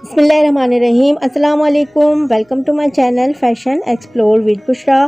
बसमीम अस्सलाम वालेकुम to my channel fashion explore with Bushra.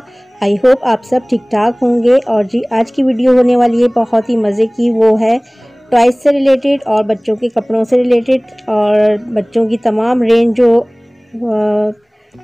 I hope आप सब ठीक ठाक होंगे। और जी, आज की वीडियो होने वाली है बहुत ही मज़े की। वो है टॉयज़ से रिलेटेड और बच्चों के कपड़ों से रिलेटेड। और बच्चों की तमाम रेंज जो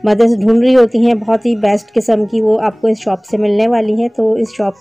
मदर्स ढूंढ रही होती हैं, बहुत ही बेस्ट किस्म की वो आपको इस शॉप से मिलने वाली है। तो इस शॉप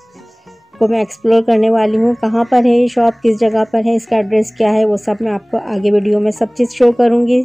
को मैं एक्सप्लोर करने वाली हूँ। कहाँ पर है ये शॉप किस जगह पर है? इसका एड्रेस क्या है? वो सब मैं आपको आगे वीडियो में सब चीज़ शो करूँगी।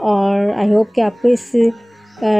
और आई होप कि आपको इस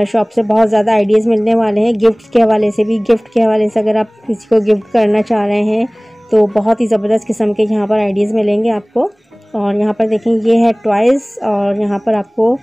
शॉप से बहुत ज़्यादा आइडियाज़ मिलने वाले हैं। गिफ्ट के हवाले से भी गिफ्ट के हवाले से अगर आप किसी को गिफ्ट करना चाह रहे हैं तो बहुत ही ज़बरदस्त किस्म के यहाँ पर आइडियाज़ मिलेंगे आपको। और यहाँ पर देखें, ये है टॉयज़ और यहाँ पर आपको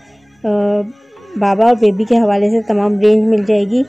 बाबा और बेबी के हवाले से तमाम रेंज मिल जाएगी।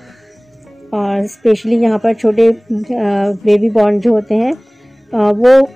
और स्पेशली यहाँ पर छोटे बेबी बॉर्न जो होते हैं वो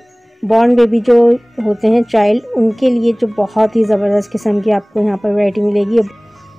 बॉर्न बेबी जो होते हैं चाइल्ड उनके लिए जो बहुत ही ज़बरदस्त किस्म की आपको यहाँ पर वैरायटी मिलेगी।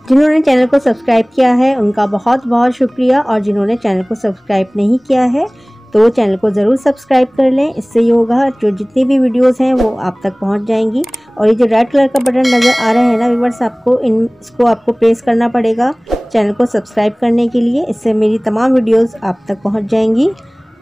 जिन्होंने चैनल को सब्सक्राइब किया है, उनका बहुत बहुत शुक्रिया और जिन्होंने चैनल को सब्सक्राइब नहीं किया है तो चैनल को ज़रूर सब्सक्राइब कर लें। इससे ये होगा जो जितनी भी वीडियोस हैं वो आप तक पहुँच जाएँगी। और ये जो रेड कलर का बटन नज़र आ रहा है ना व्यूवर्स आपको इन इसको आपको प्रेस करना पड़ेगा चैनल को सब्सक्राइब करने के लिए। इससे मेरी तमाम वीडियोज़ आप तक पहुँच जाएँगी।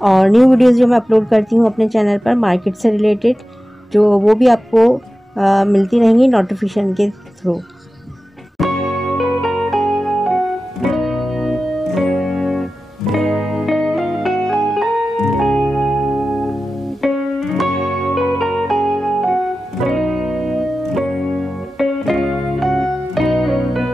और न्यू वीडियोज़ जो मैं अपलोड करती हूँ अपने चैनल पर मार्केट से रिलेटेड जो वो भी आपको आ, मिलती रहेंगी नोटिफिकेशन के थ्रू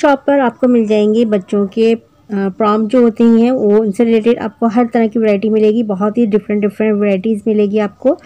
शॉप पर आपको मिल जाएँगे बच्चों के प्रॉम जो होती हैं वो उनसे रिलेटेड आपको हर तरह की वैरायटी मिलेगी, बहुत ही डिफरेंट डिफरेंट वैरायटीज़ मिलेगी आपको।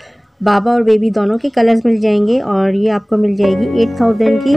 बाबा और बेबी दोनों के कलर्स मिल जाएँगे और ये आपको मिल जाएगी एट थाउज़ेंड की।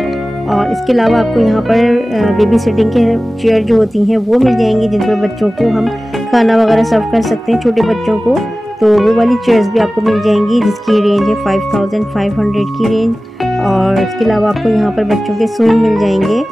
और इसके अलावा आपको यहाँ पर बेबी सिटिंग के चेयर जो होती हैं, वो मिल जाएँगी जिन पर बच्चों को हम खाना वगैरह सर्व कर सकते हैं, छोटे बच्चों को। तो वो वाली चेयर्स भी आपको मिल जाएँगी, जिसकी रेंज है फाइव थाउज़ेंड फाइव हंड्रेड की रेंज और इसके अलावा आपको यहाँ पर बच्चों के स्विंग मिल जाएँगे,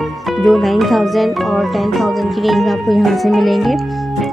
जो नाइन थाउज़ेंड और टेन थाउज़ेंड की रेंज में आपको यहाँ से मिलेंगे।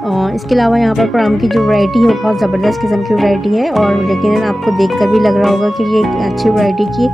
और इसके अलावा यहाँ पर प्राम की जो वैरायटी है बहुत ज़बरदस्त किस्म की वैरायटी है और लेकिन आपको देख कर भी लग रहा होगा कि ये अच्छी वैरायटी की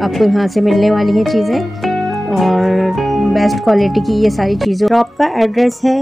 आपको यहाँ से मिलने वाली हैं चीज़ें। और बेस्ट क्वालिटी की ये सारी चीज़ें। शॉप का एड्रेस है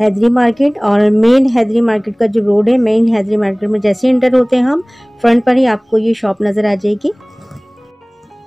हैदरी मार्केट और मेन हैदरी मार्केट का जो रोड है, मेन हैदरी मार्केट में जैसे इंटर होते हैं हम फ्रंट पर ही आपको ये शॉप नज़र आ जाएगी।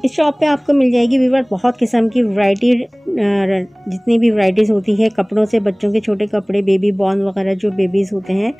इस शॉप पे आपको मिल जाएगी वीवर बहुत किस्म की वैरायटी जितनी भी वैरायटीज़ होती है, कपड़ों से बच्चों के छोटे कपड़े बेबी बॉर्न वगैरह जो बेबीज़ होते हैं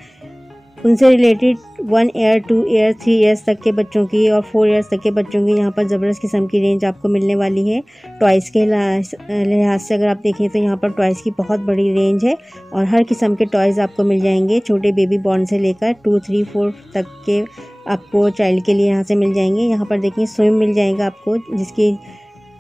उनसे related one year, two year, three years तक के बच्चों की और फोर ईयर्स तक के बच्चों की यहाँ पर ज़बरदस्त किस्म की रेंज आपको मिलने वाली है। टॉयज़ के लिहाज से अगर आप देखें तो यहाँ पर टॉयज़ की बहुत बड़ी रेंज है और हर किस्म के टॉयज़ आपको मिल जाएँगे। छोटे बेबी बॉर्न से लेकर टू थ्री फोर तक के आपको चाइल्ड के लिए यहाँ से मिल जाएँगे। यहाँ पर देखिए स्विम मिल जाएगा आपको, जिसकी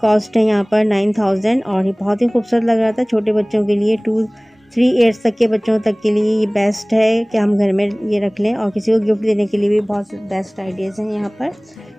कॉस्ट है यहाँ पर नाइन थाउज़ेंड और बहुत ही खूबसूरत लग रहा था छोटे बच्चों के लिए। टू थ्री ईयर्स तक के बच्चों तक के लिए ये बेस्ट है कि हम घर में ये रख लें और किसी को गिफ्ट देने के लिए भी बहुत बेस्ट आइडियाज़ हैं यहाँ पर।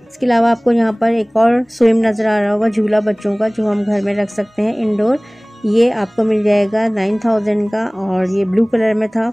इसके अलावा आपको यहाँ पर एक और स्विम नज़र आ रहा होगा, झूला बच्चों का, जो हम घर में रख सकते हैं इंडोर ये आपको मिल जाएगा नाइन थाउज़ेंड का और ये ब्लू कलर में था।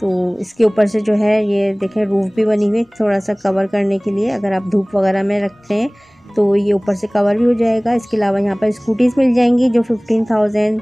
तो इसके ऊपर से जो है ये देखें रूफ भी बनी हुई थोड़ा सा कवर करने के लिए अगर आप धूप वगैरह में रखते हैं तो ये ऊपर से कवर भी हो जाएगा। इसके अलावा यहाँ पर स्कूटीज़ मिल जाएँगी जो फिफ्टीन थाउज़ेंड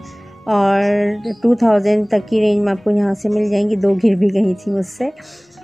और टू थाउज़ेंड तक की रेंज में आपको यहाँ से मिल जाएँगी। दो गिर भी गई थी मुझसे।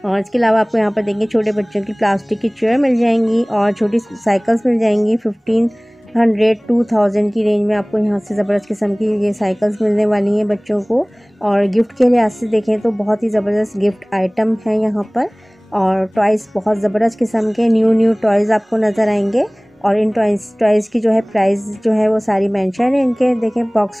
और इसके अलावा आपको यहाँ पर देंगे छोटे बच्चों की प्लास्टिक की चेयर मिल जाएँगी और छोटी साइकिल्स मिल जाएँगी। फिफ्टीन हंड्रेड टू थाउज़ेंड की रेंज में आपको यहाँ से ज़बरदस्त किस्म की ये साइकिल्स मिलने वाली हैं बच्चों को। और गिफ्ट के लिहाज से देखें तो बहुत ही ज़बरदस्त गिफ्ट आइटम हैं यहाँ पर। और टॉयज़ बहुत ज़बरदस्त किस्म के न्यू न्यू टॉयज़ आपको नज़र आएँगे। और इन टॉयज़ टॉयज़ की जो है प्राइस जो है वो सारी मेंशन है इनके, देखें बॉक्स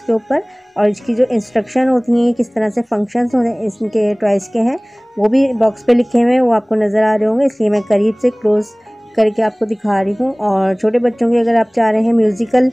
के ऊपर। और इसकी जो इंस्ट्रक्शन होती हैं किस तरह से फ़ंक्शंस हैं इनके टॉयज़ के हैं, वो भी बॉक्स पे लिखे हुए हैं, वो आपको नज़र आ रहे होंगे। इसलिए मैं करीब से क्लोज़ करके आपको दिखा रही हूँ। और छोटे बच्चों की अगर आप चाह रहे हैं म्यूज़िकल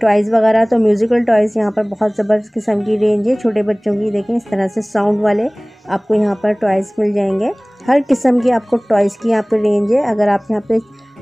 टॉयज़ वगैरह तो म्यूज़िकल टॉयज़ यहाँ पर बहुत ज़बरदस्त किस्म की रेंज है। छोटे बच्चों की देखें, इस तरह से साउंड वाले आपको यहाँ पर टॉयज़ मिल जाएँगे। हर किस्म की आपको टॉयज़ की यहाँ पर रेंज है। अगर आप यहाँ पे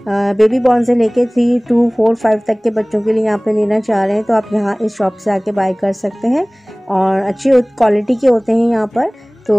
बेबी बॉर्न से लेके थ्री टू फोर फाइव तक के बच्चों के लिए यहाँ पे लेना चाह रहे हैं तो आप यहाँ इस शॉप से आके बाय कर सकते हैं। और अच्छी क्वालिटी के होते हैं यहाँ पर तो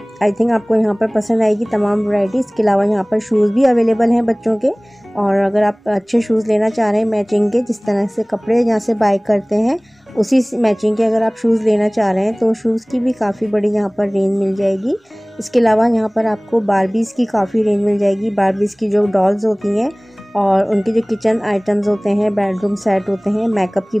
आई थिंक आपको यहाँ पर पसंद आएगी तमाम वैरायटी इसके अलावा यहाँ पर शूज़ भी अवेलेबल हैं बच्चों के। और अगर आप अच्छे शूज़ लेना चाह रहे हैं मैचिंग के, जिस तरह से कपड़े यहाँ से बाय करते हैं, उसी मैचिंग के अगर आप शूज़ लेना चाह रहे हैं तो शूज़ की भी काफ़ी बड़ी यहाँ पर रेंज मिल जाएगी। इसके अलावा यहाँ पर आपको बारबीज़ की काफ़ी रेंज मिल जाएगी। बारबीज़ की जो डॉल्स होती हैं और उनके जो किचन आइटम्स होते हैं बेडरूम सेट होते हैं मेकअप की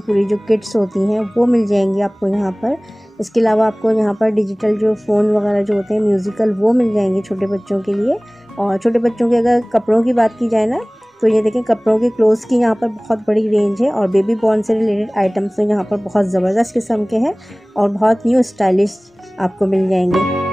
पूरी जो किट्स होती हैं, वो मिल जाएँगी आपको यहाँ पर। इसके अलावा आपको यहाँ पर डिजिटल जो फ़ोन वगैरह जो होते हैं म्यूज़िकल वो मिल जाएँगे छोटे बच्चों के लिए। और छोटे बच्चों के अगर कपड़ों की बात की जाए ना तो ये देखें कपड़ों के क्लोथ्स की यहाँ पर बहुत बड़ी रेंज है और बेबी बॉर्न से रिलेटेड आइटम्स तो यहाँ पर बहुत ज़बरदस्त किस्म के हैं और बहुत न्यू स्टाइलिश आपको मिल जाएँगे।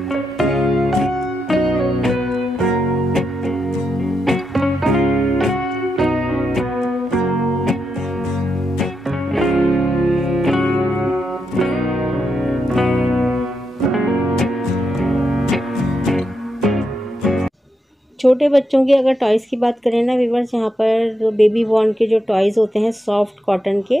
छोटे बच्चों की अगर टॉयज़ की बात करें ना वीवर्स यहाँ पर जो बेबी बॉर्न के जो टॉयज़ होते हैं सॉफ्ट कॉटन के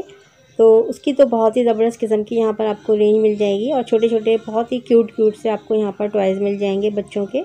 तो उसकी तो बहुत ही ज़बरदस्त किस्म की यहाँ पर आपको रेंज मिल जाएगी और छोटे छोटे बहुत ही क्यूट क्यूट से आपको यहाँ पर टॉयज़ मिल जाएँगे बच्चों के,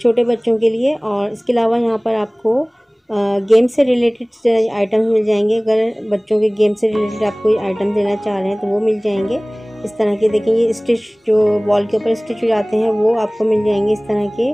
छोटे बच्चों के लिए। और इसके अलावा यहाँ पर आपको गेम से रिलेटेड आइटम्स मिल जाएँगे। अगर बच्चों के गेम से रिलेटेड आप कोई आइटम देना चाह रहे हैं तो वो मिल जाएँगे। इस तरह के देखें, ये स्टिच जो वॉल के ऊपर स्टिच हो जाते हैं, वो आपको मिल जाएँगे इस तरह के।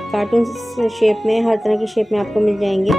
कार्टून शेप में हर तरह की शेप में आपको मिल जाएँगे।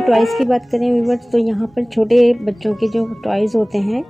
की टॉयज़ की बात करें वीवर्स तो यहाँ पर छोटे बच्चों के जो टॉयज़ होते हैं,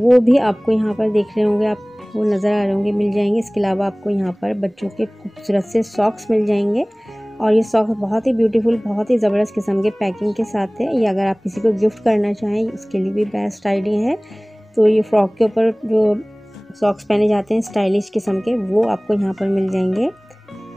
वो भी आपको यहाँ पर देख रहे होंगे, आप वो नज़र आ रहे होंगे, मिल जाएँगे। इसके अलावा आपको यहाँ पर बच्चों के खूबसूरत से सॉक्स मिल जाएँगे। और ये सॉक्स बहुत ही ब्यूटीफुल बहुत ही ज़बरदस्त किस्म के पैकिंग के साथ है। ये अगर आप किसी को गिफ्ट करना चाहें, उसके लिए भी बेस्ट आइडिया है। तो ये फ्रॉक के ऊपर जो सॉक्स पहने जाते हैं स्टाइलिश किस्म के, वो आपको यहाँ पर मिल जाएँगे।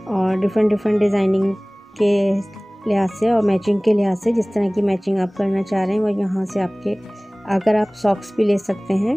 और डिफरेंट डिफरेंट डिज़ाइनिंग के लिहाज से और मैचिंग के लिहाज से जिस तरह की मैचिंग आप करना चाह रहे हैं, वो यहाँ से आपके, अगर आप सॉक्स भी ले सकते हैं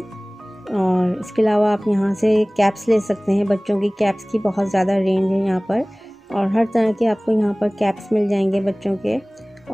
और इसके अलावा आप यहाँ से कैप्स ले सकते हैं। बच्चों की कैप्स की बहुत ज़्यादा रेंज है यहाँ पर और हर तरह के आपको यहाँ पर कैप्स मिल जाएँगे बच्चों के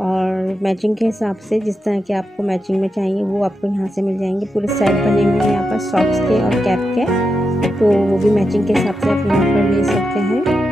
और मैचिंग के हिसाब से जिस तरह के आपको मैचिंग में चाहिए, वो आपको यहाँ से मिल जाएँगे। पूरे सेट बने हुए हैं यहाँ पर सॉक्स के और कैप के तो वो भी मैचिंग के हिसाब से आप यहाँ पर ले सकते हैं।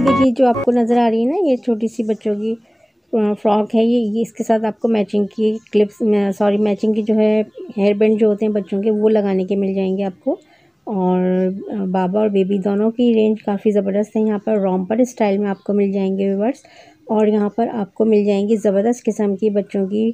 ये देखिए, जो आपको नज़र आ रही है ना, ये छोटी सी बच्चों की फ्रॉक है ये ये इसके साथ आपको मैचिंग की क्लिप्स सॉरी मैचिंग की जो है हेयर बैंड जो होते हैं बच्चों के, वो लगाने के मिल जाएँगे आपको। और बाबा और बेबी दोनों की रेंज काफ़ी ज़बरदस्त है। यहाँ पर रॉम्पर स्टाइल में आपको मिल जाएँगे व्यूवर्स और यहाँ पर आपको मिल जाएँगी ज़बरदस्त किस्म की बच्चों की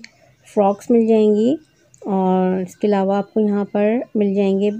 फ़्रॉक्स मिल जाएँगी। और इसके अलावा आपको यहाँ पर मिल जाएँगे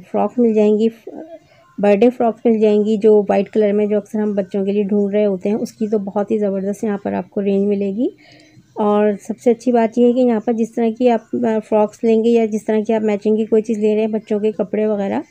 फ़्रॉक मिल जाएँगी बर्थडे फ्रॉक्स मिल जाएँगी जो वाइट कलर में जो अक्सर हम बच्चों के लिए ढूंढ रहे होते हैं उसकी तो बहुत ही ज़बरदस्त यहाँ पर आपको रेंज मिलेगी। और सबसे अच्छी बात यह है कि यहाँ पर जिस तरह की आप फ्रॉक्स लेंगे या जिस तरह की आप मैचिंग की कोई चीज़ ले रहे हैं बच्चों के कपड़े वगैरह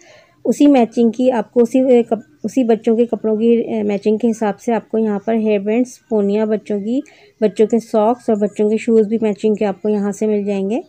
उसी मैचिंग की आपको उसी कप, उसी बच्चों के कपड़ों की मैचिंग के हिसाब से आपको यहाँ पर हेयर बैंड्स पोनिया बच्चों की बच्चों के सॉक्स और बच्चों के शूज़ भी मैचिंग के आपको यहाँ से मिल जाएँगे।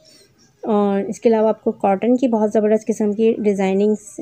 और इसके अलावा आपको कॉटन की बहुत ज़बरदस्त किस्म की डिज़ाइनिंग्स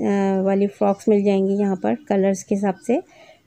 वाली फ़्रॉक्स मिल जाएँगी यहाँ पर कलर्स के हिसाब से।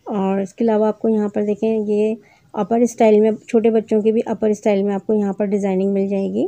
और इसके अलावा आपको यहाँ पर देखें, ये अपर स्टाइल में, छोटे बच्चों के भी अपर स्टाइल में आपको यहाँ पर डिज़ाइनिंग मिल जाएगी।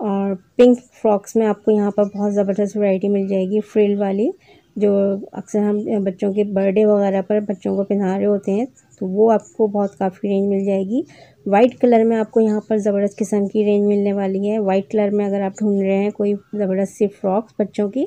और पिंक फ्रॉक्स में आपको यहाँ पर बहुत ज़बरदस्त वैरायटी मिल जाएगी फ्रिल वाली, जो अक्सर हम बच्चों के बर्थडे वगैरह पर बच्चों को पहना रहे होते हैं। वो आपको बहुत काफ़ी रेंज मिल जाएगी। वाइट कलर में आपको यहाँ पर ज़बरदस्त किस्म की रेंज मिलने वाली है। वाइट कलर में अगर आप ढूंढ रहे हैं कोई ज़बरदस्त सी फ्रॉक्स बच्चों की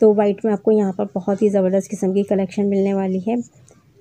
तो वाइट में आपको यहाँ पर बहुत ही ज़बरदस्त किस्म की कलेक्शन मिलने वाली है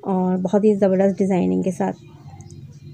और बहुत ही ज़बरदस्त डिज़ाइनिंग के साथ।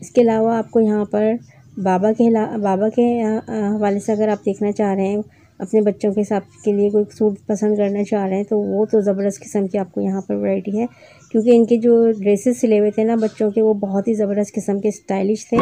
इसके अलावा आपको यहाँ पर बाबा के बाबा के हवाले से अगर आप देखना चाह रहे हैं, अपने बच्चों के हिसाब के लिए कोई सूट पसंद करना चाह रहे हैं तो वो तो ज़बरदस्त किस्म की आपको यहाँ पर वैरायटी है। क्योंकि इनके जो ड्रेसेस सिले हुए थे ना बच्चों के, वो बहुत ही ज़बरदस्त किस्म के स्टाइलिश थे।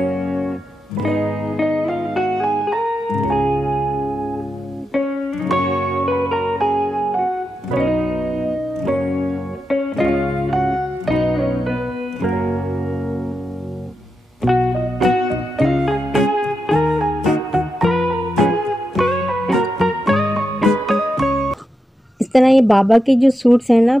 तरह ये बाबा के जो सूट्स हैं ना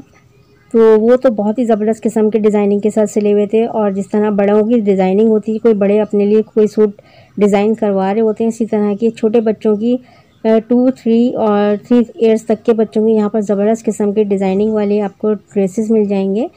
तो वो तो बहुत ही ज़बरदस्त किस्म के डिज़ाइनिंग के साथ सिले हुए थे और जिस तरह बड़ों की डिज़ाइनिंग होती है, कोई बड़े अपने लिए कोई सूट डिज़ाइन करवा रहे होते हैं, इसी तरह की छोटे बच्चों की टू थ्री और थ्री ईयर्स तक के बच्चों की यहाँ पर ज़बरदस्त किस्म के डिज़ाइनिंग वाले आपको ड्रेसेस मिल जाएँगे।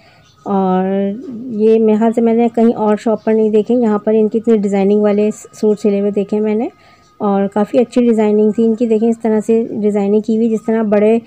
और ये मेरे ख्याल से मैंने कहीं और शॉप पर नहीं देखे, यहाँ पर इनकी इतनी डिज़ाइनिंग वाले सूट सिले हुए देखे मैंने। और काफ़ी अच्छी डिज़ाइनिंग थी इनकी, देखें इस तरह से डिज़ाइनिंग की हुई, जिस तरह बड़े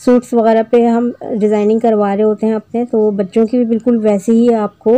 सूट्स वगैरह पे हम डिज़ाइनिंग करवा रहे होते हैं अपने तो बच्चों की भी बिल्कुल वैसे ही आपको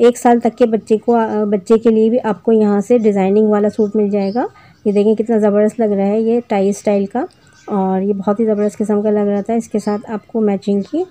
एक साल तक के बच्चे को बच्चे के लिए भी आपको यहाँ से डिज़ाइनिंग वाला सूट मिल जाएगा। ये देखें कितना ज़बरदस्त लग रहा है ये टाई स्टाइल का, और ये बहुत ही ज़बरदस्त किस्म का लग रहा था। इसके साथ आपको मैचिंग की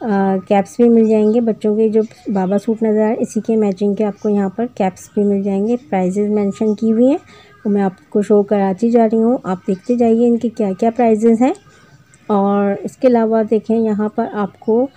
कैप्स भी मिल जाएँगे बच्चों के, जो बाबा सूट नज़र आए इसी के मैचिंग के आपको यहाँ पर कैप्स भी मिल जाएँगे। प्राइजेज़ मेंशन की हुई हैं वो मैं आपको शो कराती जा रही हूँ। आप देखते जाइए इनके क्या क्या प्राइजेज़ हैं। और इसके अलावा देखें, यहाँ पर आपको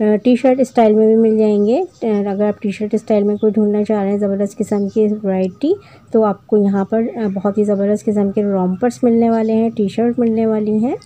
टी शर्ट स्टाइल में भी मिल जाएँगे। अगर आप टी शर्ट स्टाइल में कोई ढूंढना चाह रहे हैं ज़बरदस्त किस्म की वैरायटी तो आपको यहाँ पर बहुत ही ज़बरदस्त किस्म के रोम्पर्स मिलने वाले हैं टी शर्ट मिलने वाली हैं।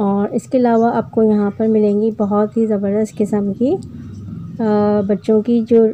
और इसके अलावा आपको यहाँ पर मिलेंगी बहुत ही ज़बरदस्त किस्म की बच्चों की जो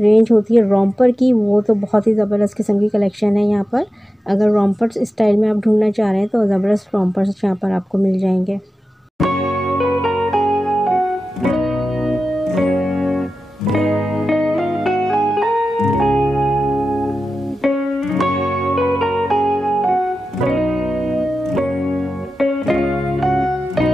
रेंज होती है रोम्पर की, वो तो बहुत ही ज़बरदस्त किस्म की कलेक्शन है यहाँ पर। अगर रॉम्पर्स स्टाइल में आप ढूंढना चाह रहे हैं तो ज़बरदस्त रॉम्पर्स यहाँ पर आपको मिल जाएँगे।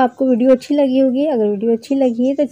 आपको वीडियो अच्छी लगी होगी, अगर वीडियो अच्छी लगी है तो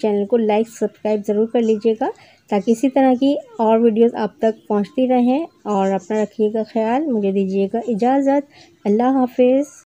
चैनल को लाइक सब्सक्राइब ज़रूर कर लीजिएगा, ताकि इसी तरह की और वीडियोस आप तक पहुँचती रहें, और अपना रखिएगा ख्याल, मुझे दीजिएगा इजाज़त, अल्लाह हाफिज़।